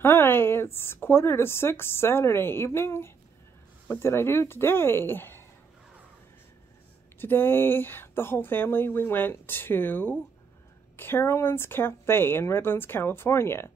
Hi, it's quarter to six Saturday evening. What did I do today? Today, the whole family, we went to Carolyn's Cafe in Redlands, California.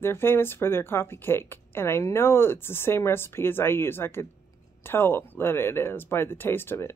They're famous for their coffee cake, and I know it's the same recipe as I use. I could tell that it is by the taste of it.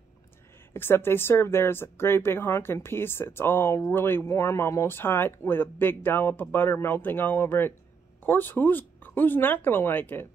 Except they serve theirs a great big honking piece that's all really warm, almost hot, with a big dollop of butter melting all over it. Course, who's who's not going to like it?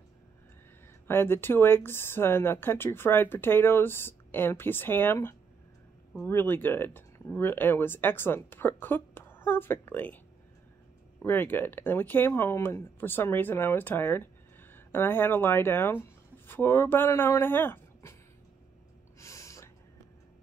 I had the two eggs and the country fried potatoes and a piece of ham. Really good. Re it was excellent. Per cooked perfectly. Very good. And then we came home, and for some reason I was tired. And I had to lie down for about an hour and a half.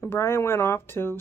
And Brian went off to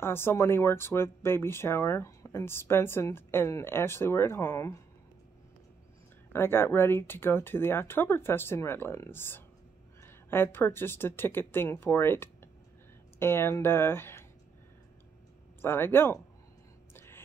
uh, someone he works with baby shower, and Spence and, and Ashley were at home. And I got ready to go to the Oktoberfest in Redlands. I had purchased a ticket thing for it, and uh, thought I'd go.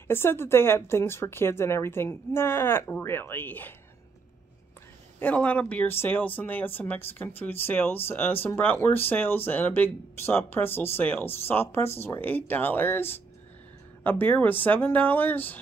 It said that they had things for kids and everything. Not really. They had a lot of beer sales, and they had some Mexican food sales, uh, some bratwurst sales, and a big soft pretzel sales. Soft pretzels were $8. A beer was $7.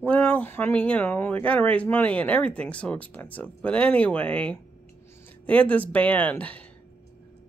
Well, I mean, you know, they got to raise money, and everything's so expensive. But anyway, they had this band.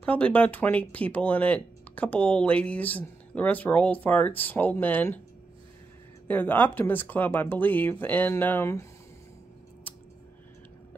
Probably about 20 people in it. A couple old ladies. The rest were old farts, old men. They're the Optimist Club, I believe. And, um,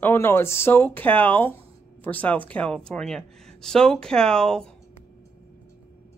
Oh, no, it's SoCal for South California. SoCal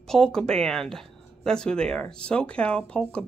Polka Band. That's who they are. SoCal Polka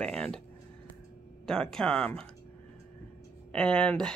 And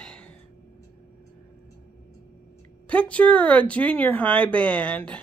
picture a junior high band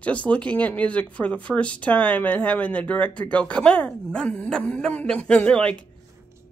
just looking at music for the first time and having the director go, come on, dum, dum, dum, dum. and they're like,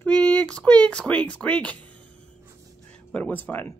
squeak, squeak, squeak, squeak but it was fun.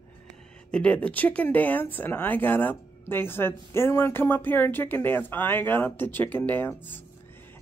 They did the chicken dance, and I got up. They said, anyone come up here and chicken dance? I got up to chicken dance.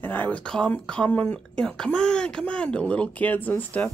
And I was calm, you know, come on, come on, to little kids and stuff.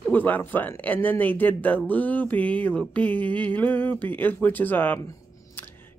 It was a lot of fun. And then they did the loopy, loopy, loopy, which is a um,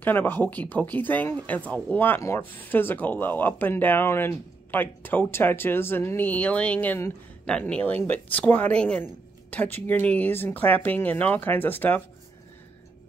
kind of a hokey pokey thing. It's a lot more physical, though, up and down and like toe touches and kneeling and not kneeling, but squatting and touching your knees and clapping and all kinds of stuff.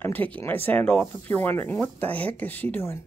I'm taking my sandal off if you're wondering, what the heck is she doing?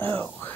Oh.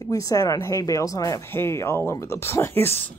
We sat on hay bales and I have hay all over the place.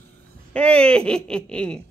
Hey!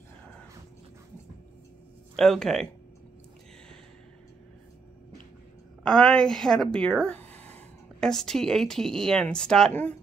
Okay. I had a beer. S-P-A-T-E-N. Spaten.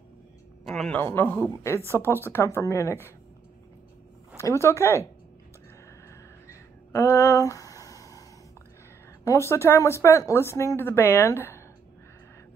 I don't know who. It's supposed to come from Munich it was okay. Uh, most of the time was spent listening to the band.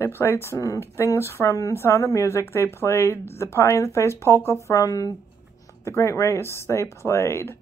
They played some things from Sound of Music. They played the Pie in the Face Polka from The Great Race. They played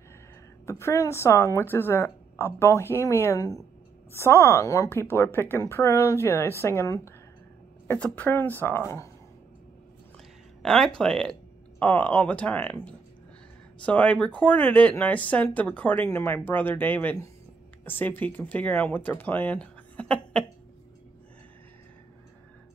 the Prune Song, which is a, a bohemian song when people are picking prunes, you know, singing. It's a prune song. And I play it all, all the time. So I recorded it and I sent the recording to my brother David. See if he can figure out what they're playing.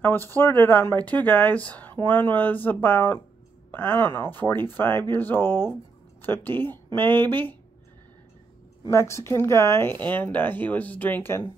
I was flirted on by two guys. One was about, I don't know, 45 years old, 50 maybe. Mexican guy, and uh, he was drinking.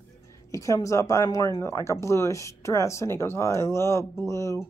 He comes up, I'm wearing like a bluish dress, and he goes, oh, I love blue.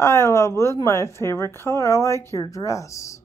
I love blue. My favorite color. I like your dress.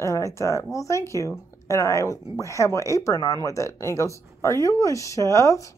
And I thought, well, thank you. And I have an apron on with it. And he goes, are you a chef?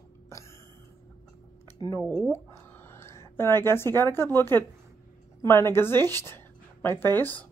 No. And I guess he got a good look at my Gesicht, my face,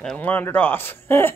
and wandered off. and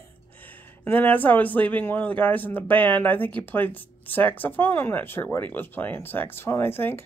then as I was leaving, one of the guys in the band, I think he played saxophone. I'm not sure what he was playing. Saxophone, I think.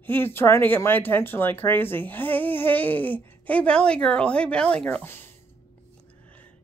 He's trying to get my attention like crazy. Hey, hey, Hey, Valley Girl. Hey, Valley Girl.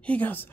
He goes,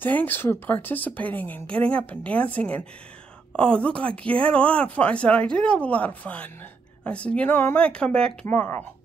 Thanks for participating and getting up and dancing. And oh, it looked like you had a lot of fun. I said, I did have a lot of fun. I said, you know, I might come back tomorrow.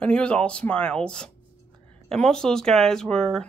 And he was all smiles. And most of those guys were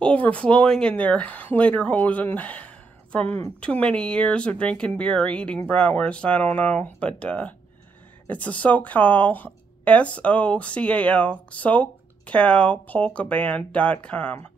overflowing in their lederhosen from too many years of drinking beer or eating bratwurst. I don't know. But uh, it's a so cal SoCal, S O C A L, SoCalPolkaBand.com.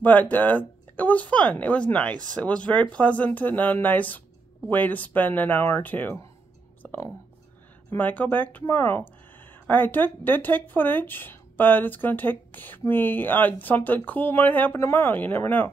But uh, it was fun. It was nice. It was very pleasant and a nice way to spend an hour or two. So I might go back tomorrow. I took did take footage, but it's going to take me uh, something cool might happen tomorrow. You never know.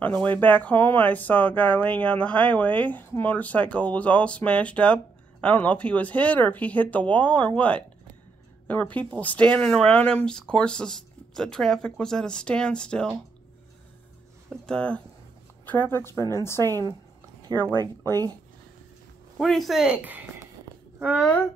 On the way back home, I saw a guy laying on the highway. Motorcycle was all smashed up. I don't know if he was hit or if he hit the wall or what. There were people standing around him. Of course, the, the traffic was at a standstill. But the traffic's been insane here lately. What do you think? Huh?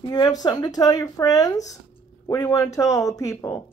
You have something to tell your friends? What do you want to tell all the people?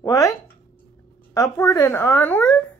What? Upward and onward?